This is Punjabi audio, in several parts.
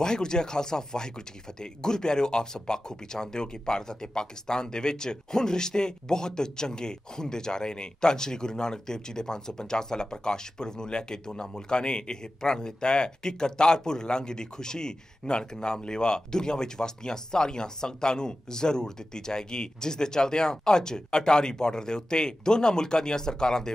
ਵਾਹਿਗੁਰੂ ਜੀ ਕਾ ਖਾਲਸਾ, ਵਾਹਿਗੁਰੂ ਜੀ ਕੀ ਫਤਿਹ। ਗੁਰ ਪਿਆਰਿਓ, ਆਪ ਸਭ ਬਾਖੂਬੀ ਜਾਣਦੇ ਹੋ ਕਿ ਭਾਰਤ ਅਤੇ ਪਾਕਿਸਤਾਨ ਦੇ ਵਿੱਚ ਹੁਣ ਰਿਸ਼ਤੇ ਬਹੁਤ ਚੰਗੇ ਹੁੰਦੇ ਜਾ ਰਹੇ ਨੇ। ਤਾਂ ਸ੍ਰੀ ਗੁਰੂ ਨਾਨਕ ਦੇਵ ਜੀ ਦੇ 550 ਸਾਲਾ ਪ੍ਰਕਾਸ਼ ਪੁਰਬ ਨੂੰ ਲੈ ਕੇ ਦੋਨਾਂ ਮੁਲਕਾਂ ਨੇ ਇਹ ਪ੍ਰਣ ਦਿੱਤਾ ਹੈ ਕਿ ਕਰਤਾਰਪੁਰ ਲਾਂਘੇ ਦੀ ਖੁਸ਼ੀ ਨਾਨਕ ਨਾਮ ਲੇਵਾ ਦੁਨੀਆ ਵਿੱਚ ਵਸਦੀਆਂ ਸਾਰੀਆਂ ਸੰਗਤਾਂ ਨੂੰ ਜ਼ਰੂਰ ਦਿੱਤੀ ਜਾਏਗੀ। ਜਿਸ ਦੇ ਚੱਲਦਿਆਂ ਅੱਜ ਅਟਾਰੀ ਬਾਰਡਰ ਦੇ ਉੱਤੇ ਦੋਨਾਂ ਮੁਲਕਾਂ ਦੀਆਂ ਸਰਕਾਰਾਂ ਦੇ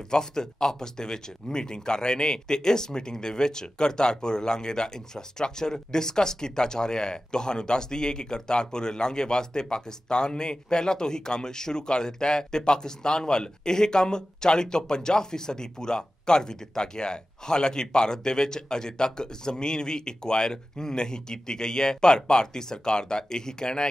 ਵਫਦ ਆਪਸ ਦੇ ਵਿੱਚ ਮੀਟਿੰਗ ਕਰ ਰਹੇ ਨੇ ਤੇ ਇਸ ਮੀਟਿੰਗ ਦੇ ਵਿੱਚ ਕਰਤਾਰਪੁਰ ਲਾਂਘੇ ਦਾ ਇਨਫਰਾਸਟ੍ਰਕਚਰ ਡਿਸ ਡਿਸਕਸ ਕੀਤਾ ਜਾ ਰਿਹਾ ਹੈ। ਤੁਹਾਨੂੰ ਦੱਸ ਦਈਏ ਕਿ ਕਰਤਾਰਪੁਰ ਲਾਂਘੇ ਵਾਸਤੇ ਪਾਕਿਸਤਾਨ ਨੇ ਪਹਿਲਾਂ ਤੋਂ ਹੀ ਕੰਮ ਸ਼ੁਰੂ ਕਰ ਦਿੱਤਾ ਹੈ ਤੇ ਪਾਕਿਸਤਾਨ ਵੱਲ ਇਹ ਕੰਮ 40 ਤੋਂ 50% ਹੀ ਪੂਰਾ ਕਰ ਵੀ ਦਿੱਤਾ ਗਿਆ ਹੈ। ਹਾਲਾਂਕਿ ਭਾਰਤ ਦੇ ਵਿੱਚ ਅਜੇ ਤੱਕ ਜ਼ਮੀਨ ਵੀ ਐਕਵਾਇਰ ਨਹੀਂ ਕੀਤੀ ਗਈ ਹੈ। ਪਰ ਭਾਰਤੀ ਸਰਕਾਰ ਦਾ ਇਹੀ ਕਹਿਣਾ ਹੈ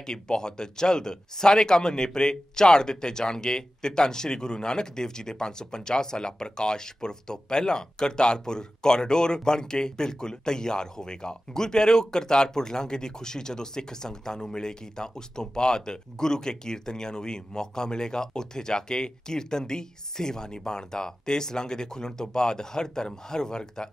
ਕਿ ਬਹੁਤ ਜਲਦ ਸਾਰੇ ਕੰਮ ਨੇਪਰੇ ਝਾੜ ਦਿੱਤੇ ਜਾਣਗੇ ਤੇ ਧੰਨ ਸ਼੍ਰੀ ਗੁਰੂ ਨਾਨਕ ਦੇਵ ਜੀ ਦੇ 550 ਸਾਲਾ ਪ੍ਰਕਾਸ਼ ਪੁਰਬ ਤੋਂ ਪਹਿਲਾਂ ਕਰਤਾਰਪੁਰ ਕੋਰੀਡੋਰ ਬਣ ਕੇ ਬਿਲਕੁਲ ਤਿਆਰ ਹੋਵੇਗਾ। ਗੁਰੂ ਪਿਆਰਿਓ ਕਰਤਾਰਪੁਰ ਲਾਂਘੇ ਦੀ ਖੁਸ਼ੀ ਜਦੋਂ ਸਿੱਖ ਸੰਗਤਾਂ ਨੂੰ ਮਿਲੇਗੀ ਤਾਂ ਉਸ ਤੋਂ ਬਾਅਦ ਗੁਰੂ ਕੇ ਕੀਰਤਨੀਆਂ ਨੂੰ ਵੀ ਮੌਕਾ ਮਿਲੇਗਾ। ਉੱਥੇ ਜਾ ਕੇ ਕੀਰਤਨ ਦੀ ਸੇਵਾ ਨਿਭਾਉਣ ਦਾ ਤੇ ਇਸ ਲਾਂਘੇ ਦੇ ਖੁੱਲਣ ਤੋਂ ਬਾਅਦ ਹਰ ਧਰਮ, ਹਰ ਵਰਗ ਦਾ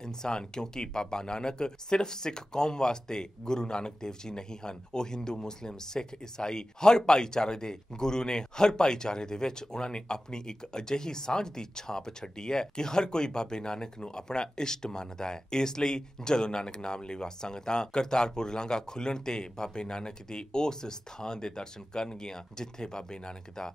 ਇਨਸਾਨ, ਕਿਉਂਕਿ ਬਾਬਾ ਨਾਨਕ ਸਿਰਫ ਸਿੱਖ ਕੌਮ ਵਾਸਤੇ ਗੁਰੂ ਨਾਨਕ ਦੇਵ ਜੀ ਨਹੀਂ ਹਨ। ਉਹ ਹਿੰਦੂ, ਮੁਸਲਿਮ, ਸਿੱਖ, ਈਸਾਈ ਹਰ ਭਾਈਚਾਰੇ ਦੇ ਗੁਰੂ ਨੇ, ਹਰ ਭਾਈਚਾਰੇ ਦੇ ਵਿੱਚ ਉਹਨਾਂ ਨੇ ਆਪਣੀ ਇੱਕ ਅਜਿਹੀ ਸਾਂਝ ਦੀ ਛਾਪ ਛੱਡੀ ਹੈ ਕਿ ਹਰ ਕੋਈ ਬਾਬੇ ਨਾਨਕ ਨੂੰ ਆਪਣਾ ਇਸ਼ਟ ਮੰਨਦਾ ਹੈ। ਇਸ ਲਈ ਜਦੋਂ ਨਾਨਕ ਨਾਮ ਲੈਵਾ ਸੰਗਤਾਂ ਕਰਤਾਰਪੁਰ ਲਾਂਘਾ ਖੁੱਲਣ ਤੇ ਬਾਬੇ ਨਾਨਕ ਦੀ ਉਸ ਸਥਾਨ ਦੇ ਦਰਸ਼ਨ ਕਰਨਗੀਆਂ, ਜਿੱਥੇ ਬਾਬੇ ਨਾਨਕ ਦਾ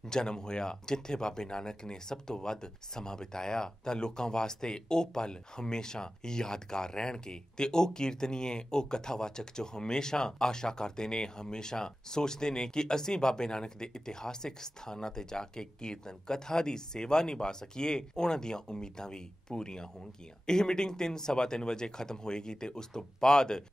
ਜਨਮ ਹੋਇਆ, ਜਿੱਥੇ ਬਾਬੇ ਨਾਨਕ ਨੇ ਸਭ ਤੋਂ ਵੱਧ ਸਮਾਂ ਬਿਤਾਇਆ, ਤਾਂ ਲੋਕਾਂ ਵਾਸਤੇ ਉਹ ਪਲ ਹਮੇਸ਼ਾ ਯਾਦਗਾਰ ਰਹਿਣਗੇ ਤੇ ਉਹ ਕੀਰਤਨੀਏ, ਉਹ ਕਥਾਵਾਚਕ ਜੋ ਹਮੇਸ਼ਾ ਆਸ਼ਾ ਕਰਦੇ ਨੇ, ਹਮੇਸ਼ਾ ਸੋਚਦੇ ਨੇ ਕਿ ਅਸੀਂ ਬਾਬੇ ਨਾਨਕ ਦੇ ਇਤਿਹਾਸਿਕ ਸਥਾਨਾਂ ਤੇ ਜਾ ਕੇ ਕੀਰਤਨ ਕਥਾ ਦੀ ਸੇਵਾ ਨਿਭਾ ਸਕੀਏ, ਉਹਨਾਂ ਦੀਆਂ ਉਮੀਦਾਂ ਵੀ ਪੂਰੀਆਂ ਹੋਣਗੀਆਂ। ਇਹ ਮੀਟਿੰਗ 3:30 ਵਜੇ ਖਤਮ ਹੋਏਗੀ ਤੇ ਉਸ ਤੋਂ ਬਾਅਦ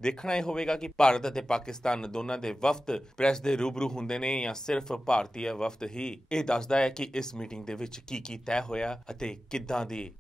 ਦੇਖਣਾ ਇਹ ਹੋਵੇਗਾ ਕਿ ਭਾਰਤ ਅਤੇ ਪਾਕਿਸਤਾਨ ਦੋਨਾਂ ਦੇ ਵਫਦ ਪ੍ਰੈਸ ਦੇ ਰੂਬਰੂ ਹੁੰਦੇ ਨੇ ਜਾਂ ਸਿਰਫ ਭਾਰਤੀ ਵਫਦ ਹੀ। ਇਹ ਦੱਸਦਾ ਹੈ ਕਿ ਇਸ ਮੀਟਿੰਗ ਦੇ ਵਿੱਚ ਕੀ ਕੀ ਤੈਅ ਹੋਇਆ ਅਤੇ ਕਿੱਦਾਂ ਦੀ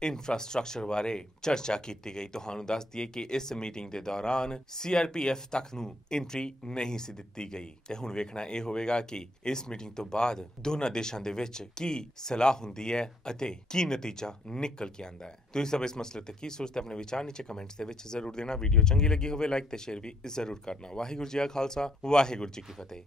ਇਨਫਰਾਸਟ੍ਰਕਚਰ ਬਾਰੇ ਚਰਚਾ ਕੀਤੀ ਗਈ। ਤੁਹਾਨੂੰ ਦੱਸ ਦਈਏ ਕਿ ਇਸ ਮੀਟਿੰਗ ਦੇ ਦੌਰਾਨ ਸੀਆਰਪੀਐਫ ਤੱਕ ਨੂੰ ਐਂਟਰੀ ਨਹੀਂ ਸੀ ਦਿੱਤੀ ਗਈ। ਤੇ ਹੁਣ ਵੇਖਣਾ ਇਹ ਹੋਵੇਗਾ ਕਿ ਇਸ ਮੀਟਿੰਗ ਤੋਂ ਬਾਅਦ ਦੋਨਾਂ ਦੇਸ਼ਾਂ ਦੇ ਵਿੱਚ ਕੀ ਸਲਾਹ ਹੁੰਦੀ ਹੈ ਅਤੇ ਕੀ ਨਤੀਜਾ ਨਿਕਲ ਕੇ ਆਂਦਾ ਹੈ। ਤੁਸੀਂ ਸਭ ਇਸ ਮਸਲੇ ਤੇ ਕੀ ਸੋਚਦੇ ਆਪਣੇ ਵਿਚਾਰ ਨੀਚੇ ਕਮੈਂਟਸ ਦੇ ਵਿੱਚ ਜ਼ਰੂਰ ਦੇਣਾ। ਵੀਡੀਓ ਚੰਗੀ ਲੱਗੀ ਹੋਵੇ ਲਾਈਕ ਤੇ ਸ਼ੇਅਰ ਵੀ ਜ਼ਰੂਰ ਕਰਨਾ। ਵਾਹਿਗੁਰੂ ਜੀ ਕਾ ਖਾਲਸਾ, ਵਾਹਿਗੁਰੂ ਜੀ ਕੀ ਫਤਿਹ।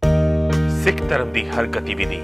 ਸਿੱਖ ਧਰਮ ਦੀ ਹਰ ਗਤੀਵਿਧੀ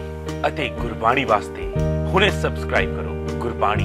ਅਤੇ ਗੁਰਬਾਣੀ ਵਾਸਤੇ ਹੁਣੇ ਸਬਸਕ੍ਰਾਈਬ ਕਰੋ ਗੁਰਬਾਣੀ